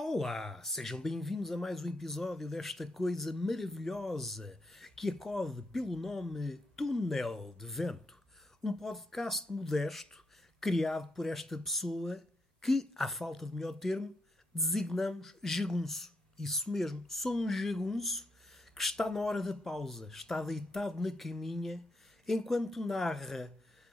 Olá, sejam bem-vindos a mais um episódio desta coisa maravilhosa que acode pelo nome Túnel de Vento, um podcast modesto criado por esta pessoa que, à falta de melhor termo, designamos jagunço. Isso mesmo, sou um jagunço que está na hora da pausa, está deitado na caminha enquanto narra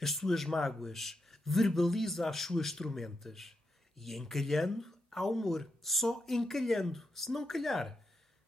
as suas mágoas, verbaliza as suas tormentas e encalhando há humor. Só encalhando. Se não calhar,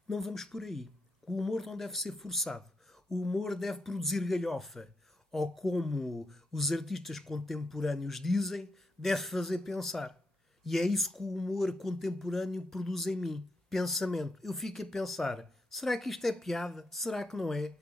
não vamos por aí. O humor não deve ser forçado. O humor deve produzir galhofa. Ou como os artistas contemporâneos dizem, deve fazer pensar. E é isso que o humor contemporâneo produz em mim. Pensamento. Eu fico a pensar: será que isto é piada? Será que não é?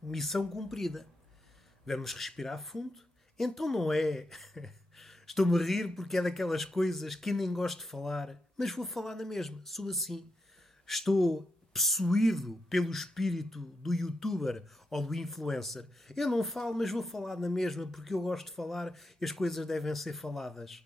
Missão cumprida. Vamos respirar fundo. Então não é Estou-me a rir porque é daquelas coisas que nem gosto de falar, mas vou falar na mesma. Sou assim. Estou possuído pelo espírito do youtuber ou do influencer. Eu não falo, mas vou falar na mesma porque eu gosto de falar e as coisas devem ser faladas.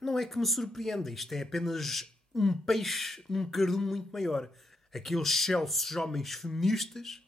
Não é que me surpreenda, isto é apenas um peixe num cardume muito maior. Aqueles excelsos homens feministas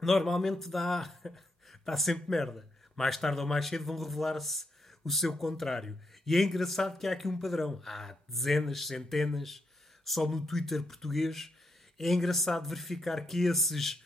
normalmente dá, dá sempre merda. Mais tarde ou mais cedo vão revelar-se o seu contrário. E é engraçado que há aqui um padrão. Há dezenas, centenas, só no Twitter português. É engraçado verificar que esses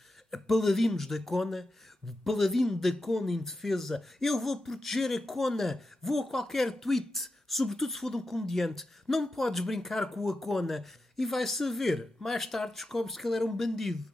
paladinos da Cona, o paladino da Cona em defesa, eu vou proteger a Cona, vou a qualquer tweet, sobretudo se for de um comediante, não podes brincar com a Cona. E vai saber, mais tarde descobre-se que ele era um bandido.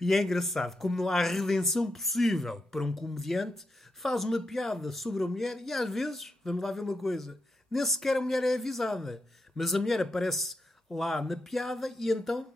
E é engraçado como não há redenção possível para um comediante faz uma piada sobre a mulher e às vezes, vamos lá ver uma coisa, nem sequer a mulher é avisada. Mas a mulher aparece lá na piada e então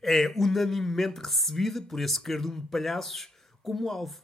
é unanimemente recebida por esse cardume de palhaços como alvo.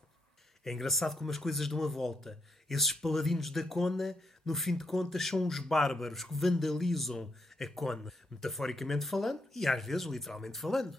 É engraçado como as coisas dão a volta. Esses paladinos da Cona, no fim de contas, são os bárbaros que vandalizam a Cona, metaforicamente falando e às vezes literalmente falando.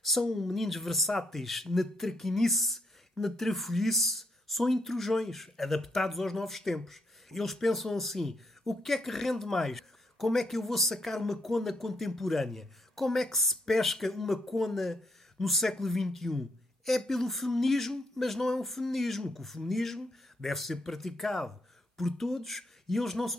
São meninos versáteis na traquinice, na trafolhice são intrusões adaptados aos novos tempos. Eles pensam assim: o que é que rende mais? Como é que eu vou sacar uma cona contemporânea? Como é que se pesca uma cona no século XXI? É pelo feminismo, mas não é um feminismo, que o feminismo deve ser praticado por todos e eles não se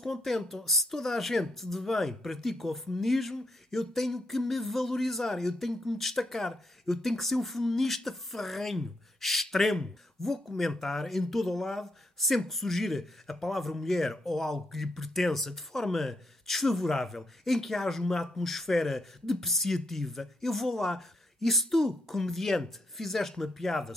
contentam. Se toda a gente de bem pratica o feminismo, eu tenho que me valorizar, eu tenho que me destacar, eu tenho que ser um feminista ferrenho, extremo. Vou comentar em todo o lado, sempre que surgir a palavra mulher ou algo que lhe pertença de forma desfavorável, em que haja uma atmosfera depreciativa, eu vou lá. E se tu, comediante, fizeste uma piada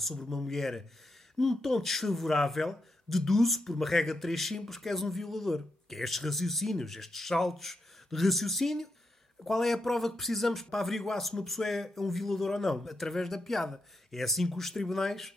sobre uma mulher num tom desfavorável, deduzo, por uma regra de três simples, que és um violador. Que é estes raciocínios, estes saltos de raciocínio. Qual é a prova que precisamos para averiguar se uma pessoa é um violador ou não? Através da piada. É assim que os tribunais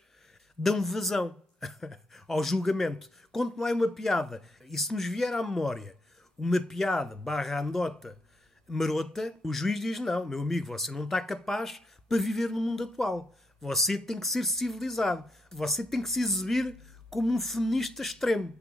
dão vazão ao julgamento. Conte-me lá uma piada. E se nos vier à memória uma piada barra anedota marota, o juiz diz: Não, meu amigo, você não está capaz para viver no mundo atual. Você tem que ser civilizado. Você tem que se exibir como um feminista extremo.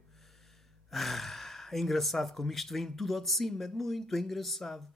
Ah, é engraçado como isto vem tudo ao de cima. Muito engraçado.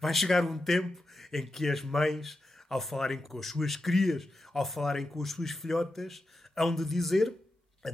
Vai chegar um tempo em que as mães ao falarem com as suas crias, ao falarem com as suas filhotas, hão de dizer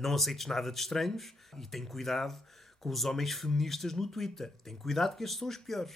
não aceites nada de estranhos e tem cuidado com os homens feministas no Twitter. Tem cuidado que estes são os piores.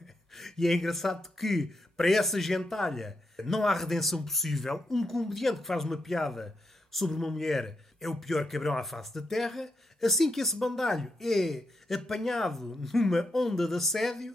E é engraçado que, para essa gentalha, não há redenção possível. Um comediante que faz uma piada sobre uma mulher é o pior cabrão à face da terra. Assim que esse bandalho é apanhado numa onda de assédio,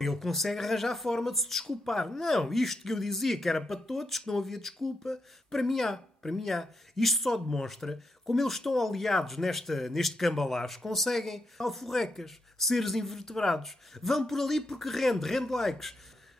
ele consegue arranjar forma de se desculpar. Não, isto que eu dizia que era para todos, que não havia desculpa, para mim há. Para mim há. Isto só demonstra como eles estão aliados nesta, neste cambalacho, conseguem alforrecas, seres invertebrados. Vão por ali porque rende, rende likes.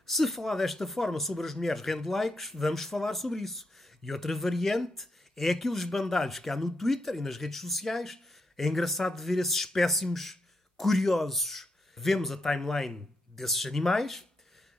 Se falar desta forma sobre as mulheres rende likes, vamos falar sobre isso. E outra variante é aqueles bandalhos que há no Twitter e nas redes sociais. É engraçado ver esses péssimos curiosos. Vemos a timeline desses animais,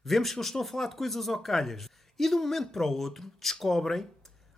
vemos que eles estão a falar de coisas ocalhas. E de um momento para o outro descobrem,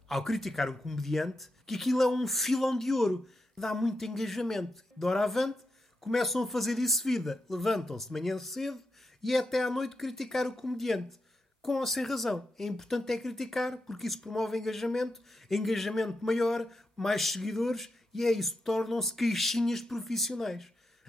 ao criticar um comediante, que aquilo é um filão de ouro. Dá muito engajamento. De hora avante, começam a fazer disso vida. Levantam-se de manhã cedo e é até à noite criticar o comediante. Com ou sem razão. É importante é criticar, porque isso promove engajamento, engajamento maior, mais seguidores, e é isso, tornam-se queixinhas profissionais.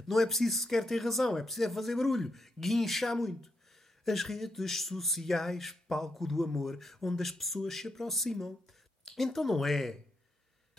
Não é preciso sequer ter razão, é preciso é fazer barulho, guinchar muito. As redes sociais, palco do amor, onde as pessoas se aproximam. Então não é.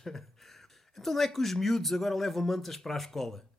então não é que os miúdos agora levam mantas para a escola.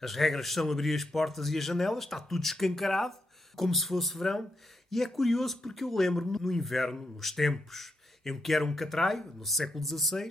As regras são abrir as portas e as janelas, está tudo escancarado, como se fosse verão. E é curioso porque eu lembro-me no inverno, nos tempos em que era um catraio, no século XVI,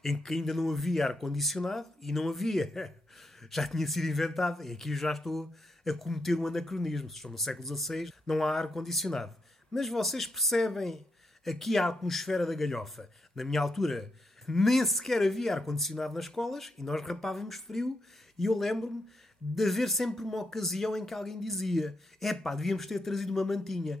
em que ainda não havia ar-condicionado e não havia. Já tinha sido inventado, e aqui já estou a cometer um anacronismo. Estou no século XVI, não há ar-condicionado. Mas vocês percebem aqui a atmosfera da galhofa. Na minha altura, nem sequer havia ar-condicionado nas escolas e nós rapávamos frio. E eu lembro-me de haver sempre uma ocasião em que alguém dizia: é pá, devíamos ter trazido uma mantinha.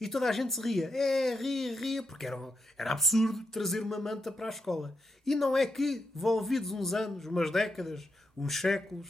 E toda a gente se ria. É, ria, ria, porque era, era absurdo trazer uma manta para a escola. E não é que, envolvidos uns anos, umas décadas, uns séculos,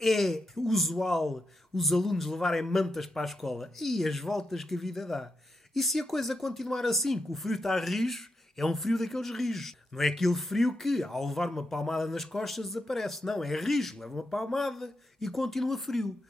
é usual os alunos levarem mantas para a escola. E as voltas que a vida dá. E se a coisa continuar assim, que o frio está a rijo, é um frio daqueles rijos. Não é aquele frio que, ao levar uma palmada nas costas, desaparece. Não, é rijo. Leva uma palmada e continua frio.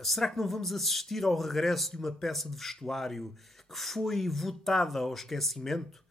Será que não vamos assistir ao regresso de uma peça de vestuário que foi votada ao esquecimento?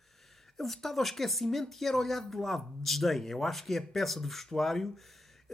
Votada ao esquecimento e era olhado de lado, de desdém. Eu acho que é a peça de vestuário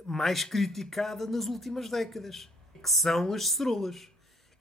mais criticada nas últimas décadas, que são as cerolas.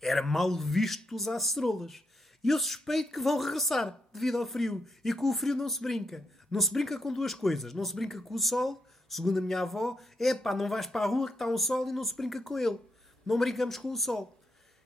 Era mal visto usar cerolas. E eu suspeito que vão regressar devido ao frio. E com o frio não se brinca. Não se brinca com duas coisas. Não se brinca com o sol, segundo a minha avó. É pá, não vais para a rua que está um sol e não se brinca com ele. Não brincamos com o sol.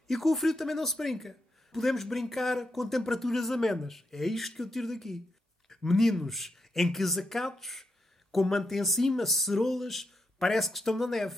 E com o frio também não se brinca. Podemos brincar com temperaturas amenas. É isto que eu tiro daqui. Meninos encasacados, com manta em cima, cerolas, parece que estão na neve.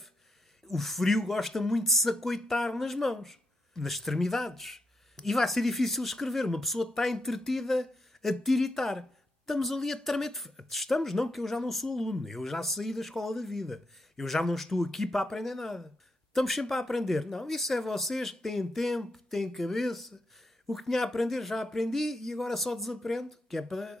O frio gosta muito de se acoitar nas mãos, nas extremidades. E vai ser difícil escrever. Uma pessoa está entretida a tiritar. Estamos ali a tremer. Estamos, não, que eu já não sou aluno. Eu já saí da escola da vida. Eu já não estou aqui para aprender nada. Estamos sempre a aprender. Não, isso é vocês que têm tempo, têm cabeça. O que tinha a aprender já aprendi e agora só desaprendo, que é para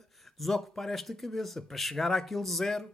desocupar esta cabeça, para chegar àquele zero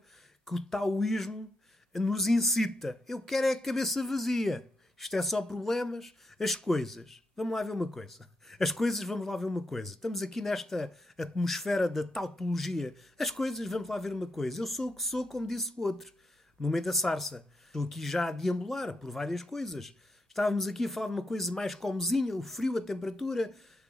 que o taoísmo nos incita. Eu quero é a cabeça vazia. Isto é só problemas. As coisas. Vamos lá ver uma coisa. As coisas, vamos lá ver uma coisa. Estamos aqui nesta atmosfera da tautologia. As coisas, vamos lá ver uma coisa. Eu sou o que sou, como disse o outro, no meio da sarça. Estou aqui já a deambular por várias coisas. Estávamos aqui a falar de uma coisa mais comezinha, o frio, a temperatura.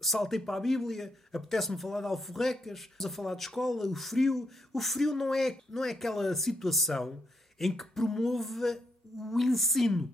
Saltei para a Bíblia, apetece-me falar de alforrecas, a falar de escola, o frio. O frio não é, não é aquela situação em que promove o ensino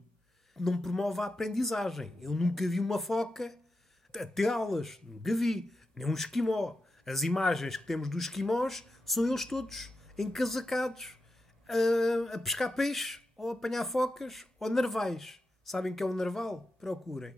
não promove a aprendizagem. Eu nunca vi uma foca a ter aulas. Nunca vi. Nem um esquimó. As imagens que temos dos esquimós são eles todos encasacados a, a pescar peixe, ou a apanhar focas, ou narvais. Sabem que é um narval? Procurem.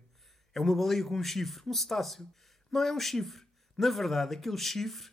É uma baleia com um chifre, um cetáceo. Não é um chifre. Na verdade, aquele chifre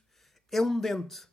é um dente.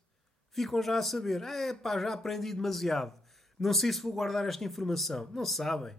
Ficam já a saber. É pá, já aprendi demasiado. Não sei se vou guardar esta informação. Não sabem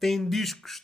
têm discos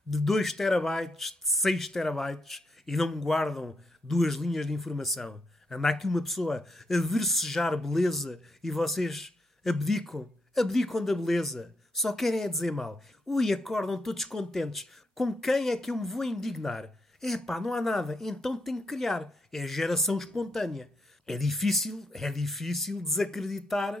de 2 terabytes, de 6 terabytes e não me guardam duas linhas de informação. Anda aqui uma pessoa a versejar beleza e vocês abdicam, abdicam da beleza. Só querem é dizer mal. Ui, acordam todos contentes. Com quem é que eu me vou indignar? É pá, não há nada. Então tenho que criar. É geração espontânea. É difícil, é difícil desacreditar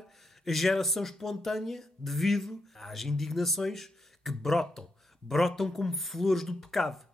a geração espontânea devido às indignações que brotam. Brotam como flores do pecado.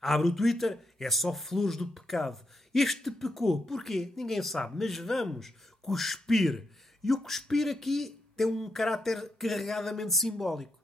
Abre o Twitter, é só flores do pecado. Este pecou. Porquê? Ninguém sabe. Mas vamos cuspir. E o cuspir aqui tem um caráter carregadamente simbólico.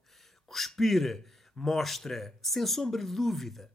Cuspir mostra, sem sombra de dúvida,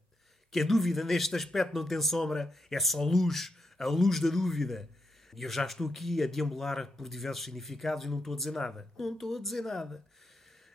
que a dúvida neste aspecto não tem sombra, é só luz, a luz da dúvida. E eu já estou aqui a deambular por diversos significados e não estou a dizer nada. Não estou a dizer nada.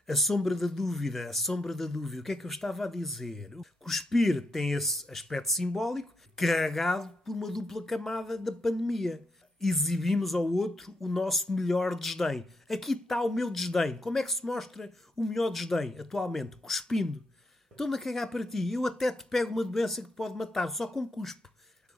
A sombra da dúvida, a sombra da dúvida. O que é que eu estava a dizer? Cuspir tem esse aspecto simbólico carregado por uma dupla camada da pandemia. Exibimos ao outro o nosso melhor desdém. Aqui está o meu desdém. Como é que se mostra o melhor desdém atualmente? Cuspindo. estou-me a cagar para ti. Eu até te pego uma doença que pode matar, só com cuspe.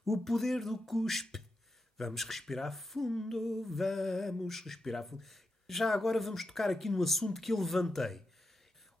O poder do cuspe. Vamos respirar fundo, vamos respirar fundo. Já agora vamos tocar aqui no assunto que eu levantei.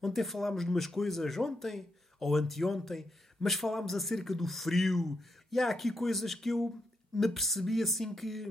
Ontem falámos de umas coisas, ontem ou anteontem, mas falámos acerca do frio. E há aqui coisas que eu me percebi assim que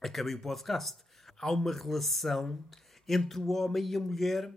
acabei o podcast. Há uma relação entre o homem e a mulher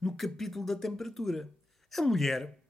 no capítulo da temperatura. A mulher,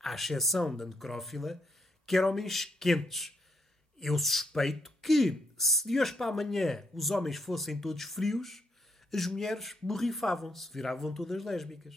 à exceção da necrófila, quer homens quentes. Eu suspeito que, se de hoje para amanhã os homens fossem todos frios, as mulheres borrifavam-se, viravam todas lésbicas.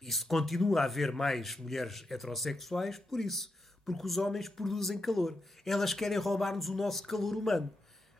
Isso continua a haver mais mulheres heterossexuais por isso. Porque os homens produzem calor. Elas querem roubar-nos o nosso calor humano.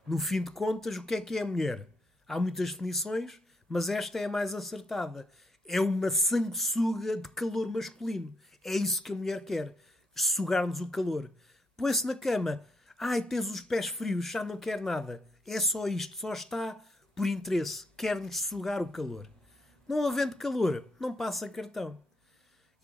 No fim de contas, o que é que é a mulher? Há muitas definições, mas esta é a mais acertada. É uma sanguessuga de calor masculino. É isso que a mulher quer. Sugar-nos o calor. Põe-se na cama. Ai, tens os pés frios, já não quer nada. É só isto, só está por interesse. Quer-nos sugar o calor. Não havendo calor, não passa cartão.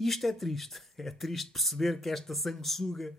Isto é triste. É triste perceber que esta sanguessuga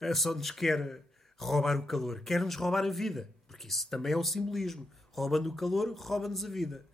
eh, só nos quer roubar o calor. Quer-nos roubar a vida. Porque isso também é um simbolismo. Rouba-nos o calor, rouba-nos a vida.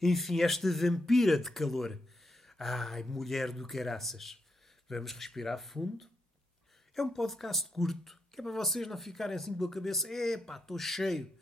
Enfim, esta vampira de calor. Ai, mulher do caraças. Vamos respirar fundo. É um podcast curto, que é para vocês não ficarem assim com a cabeça. Epá, estou cheio.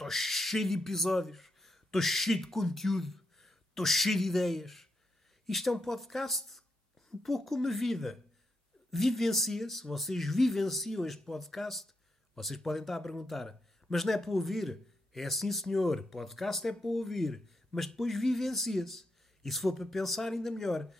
Estou cheio de episódios. Estou cheio de conteúdo. Estou cheio de ideias. Isto é um podcast um pouco como a vida. Vivencia-se, vocês vivenciam este podcast. Vocês podem estar a perguntar, mas não é para ouvir? É assim, senhor. Podcast é para ouvir. Mas depois vivencia-se. E se for para pensar, ainda melhor.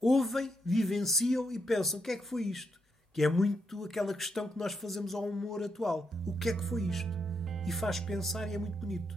Ouvem, vivenciam e pensam: o que é que foi isto? Que é muito aquela questão que nós fazemos ao humor atual. O que é que foi isto? E faz pensar e é muito bonito.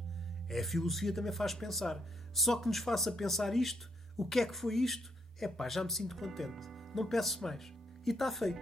É, a filosofia também faz pensar. Só que nos faça pensar isto, o que é que foi isto? É pá, já me sinto contente. Não peço mais. E está feito.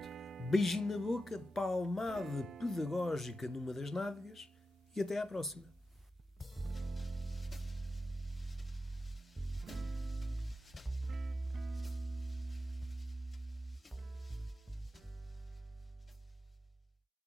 Beijinho na boca, palmada pedagógica numa das nádegas e até à próxima.